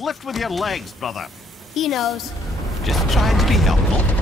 Lift with your legs, brother. He knows. Just trying to be helpful.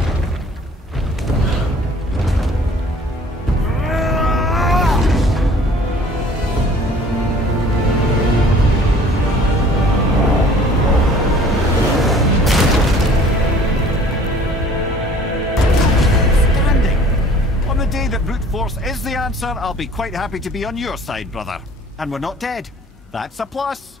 Force is the answer, I'll be quite happy to be on your side, brother. And we're not dead. That's a plus.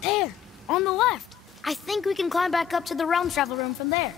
There, on the left. I think we can climb back up to the realm travel room from there.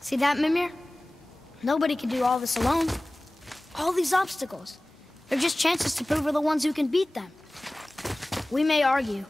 See that, Mimir? Nobody can do all this alone. All these obstacles. They're just chances to prove we're the ones who can beat them. We may argue.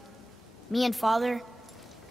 Me and Father,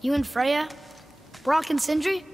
you and Freya, Brok and Sindri.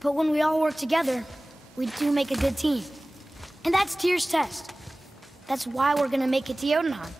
But when we all work together, we do make a good team. And that's Tyr's test. That's why we're gonna make it to Jotunheim.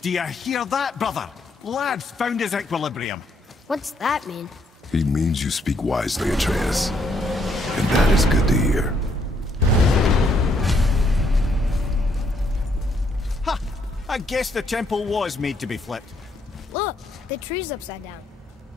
Do you hear that, brother? Lad's found his equilibrium. What's that mean? He means you speak wisely, Atreus. And that is good to hear. Ha! I guess the temple was made to be flipped. Look, the tree's upside down.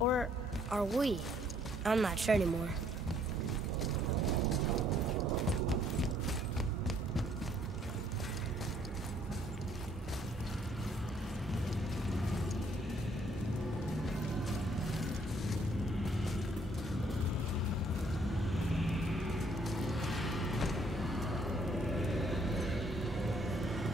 Or are we? I'm not sure anymore.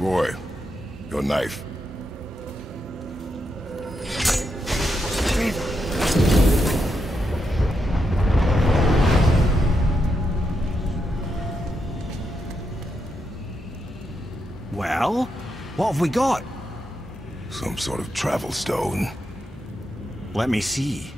Boy, your knife. Well, what have we got? Some sort of travel stone. Let me see.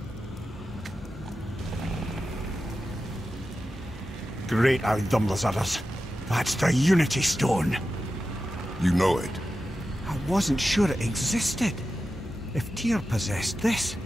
Great Audumla's arse. That's the Unity Stone. You know it. I wasn't sure it existed. If Tyr possessed this,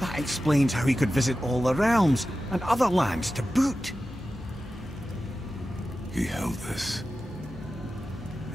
that explains how he could visit all the realms and other lands to boot. He held this.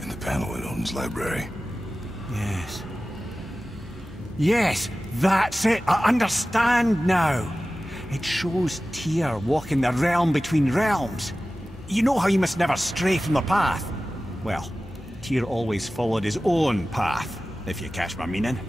In the panel in Odin's library. Yes. Yes, that's it. I understand now. It shows Tyr walking the realm between realms. You know how you must never stray from the path? Well, Tyr always followed his own path, if you catch my meaning.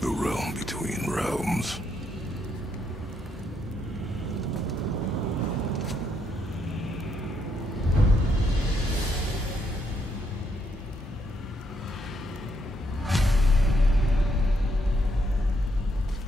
The realm between realms.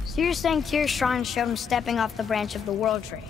So you're saying Tyr's shrine showed him stepping off the branch of the World Tree.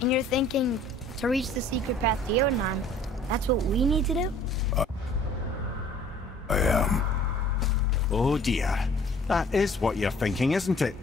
And you're thinking, to reach the secret path to Jotunheim, that's what we need to do? I am. Oh dear. That is what you're thinking, isn't it?